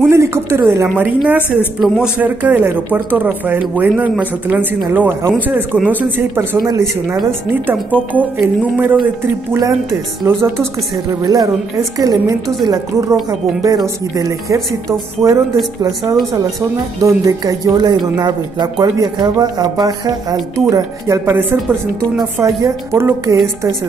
Un helicóptero de la Marina se desplomó cerca del aeropuerto Rafael Bueno en Mazatlán, Sinaloa. Aún se desconocen si hay personas lesionadas ni tampoco el número de tripulantes. Los datos que se revelaron es que elementos de la Cruz Roja, bomberos y del ejército fueron desplazados a la zona donde cayó la aeronave, la cual viajaba a baja altura y al parecer presentó una falla por lo que ésta se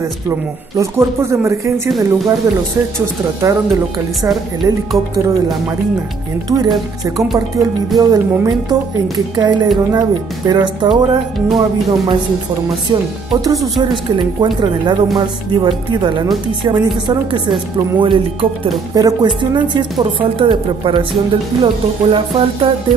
desplomó. Los cuerpos de emergencia en el lugar de los hechos trataron de localizar el helicóptero de la Marina en Twitter se compartió el video del momento en que cae la aeronave, pero hasta ahora no ha habido más información. Otros usuarios que le encuentran el lado más divertido a la noticia manifestaron que se desplomó el helicóptero, pero cuestionan si es por falta de preparación del piloto o la falta de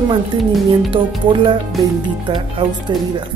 mantenimiento por la bendita austeridad.